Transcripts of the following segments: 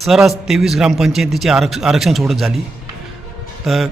सरस तेवीस ग्रामपंचायतीची आरक्ष आरक्षण सोडत झाली. तर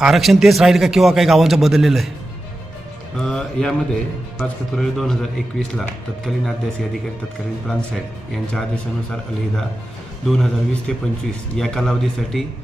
आरक्षण तेच राहील का किंवा काही गावांचं बदललेलं आहे? अ, यामध्ये पाच फेब्रुवारी दोन हजार एकवीसला तत्कालीन अध्यासी अधिकारी तत्कालीन प्रांत साहेब यांच्या आदेशानुसार अलहिदा दोन हजार वीस ते पंचवीस या कालावधीसाठी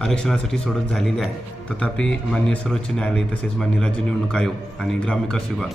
आरक्षणासाठी सोडत झालेली आहे. तथापि मान्य सर्वोच्च न्यायालय तसेच मान्य राज्य निवडणूक आयोग आणि ग्रामविकास विभाग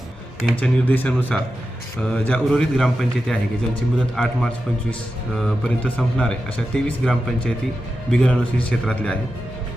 यांच्या निर्देशानुसार ज्या उर्वरित ग्रामपंचायती आहे की ज्यांची मुदत आठ मार्च पंचवीसपर्यंत संपणार आहे अशा तेवीस ग्रामपंचायती बिगर अनुसूचित क्षेत्रातल्या आहेत.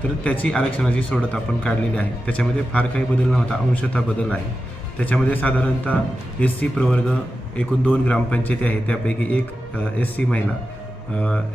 तर त्याची आरक्षणाची सोडत आपण काढलेली आहे. त्याच्यामध्ये फार काही बदल नव्हता अंशतः बदल आहे. त्याच्यामध्ये साधारणतः एस सी प्रवर्ग एकूण दोन ग्रामपंचायती आहेत त्यापैकी एक एस सी महिला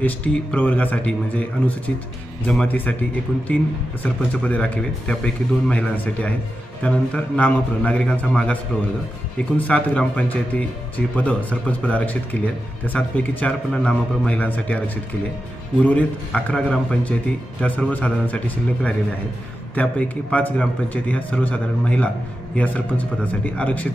एस टी प्रवर्गासाठी म्हणजे अनुसूचित जमातीसाठी एकूण तीन सरपंच पदे राखीव आहेत त्यापैकी दोन महिलांसाठी आहेत. त्यानंतर नामप्र नागरिकांचा मागास प्रवर्ग. एकूण सात ग्रामपंचायतीची पदं सरपंच पद आरक्षित केली आहेत. त्या सातपैकी चार पदं नामप्र महिलांसाठी आरक्षित केली आहे उर्वरित अकरा ग्रामपंचायती त्या सर्वसाधारणसाठी शिल्लक राहिलेल्या आहेत. त्यापैकी पाच ग्रामपंचायती ह्या सर्वसाधारण महिला या सरपंच पदासाठी आरक्षित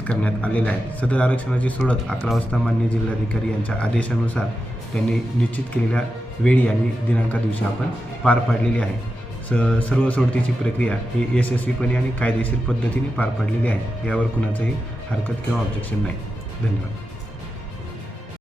करण्यात आलेल्या आहेत. सदर आरक्षणाची सोडत अकरा वाजता मान्य जिल्हाधिकारी यांच्या आदेशानुसार त्यांनी निश्चित केलेल्या वेळी आणि दिनांका दिवशी आपण पार पाडलेली आहे. स सर्व सोडतीची प्रक्रिया ही यशस्वीपणे आणि कायदेशीर पद्धतीने पार पाडलेली आहे. यावर कुणाचंही हरकत किंवा ऑब्जेक्शन नाही. धन्यवाद.